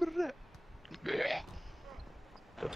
The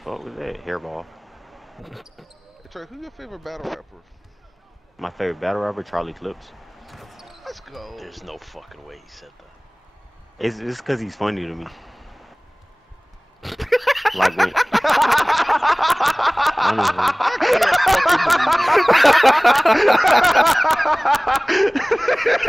fuck was that? Hairball. Hey, Trey, who's your favorite battle rapper? My favorite battle rapper, Charlie Clips. Let's go. There's no fucking way he said that. It's just cause he's funny to me. like when. Honestly.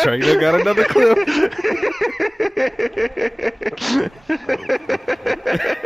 Trey done got another clip.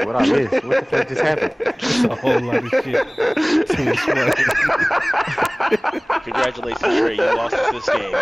What I missed? What the fuck just happened? It's a whole lot of shit. Too much funny. Congratulations, Trey. You lost us this game.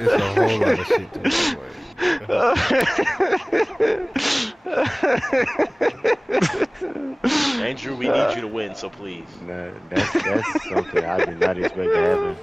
It's a whole lot of shit too much funny. Andrew, we need uh, you to win, so please. Nah, that's that's something I did not expect to happen.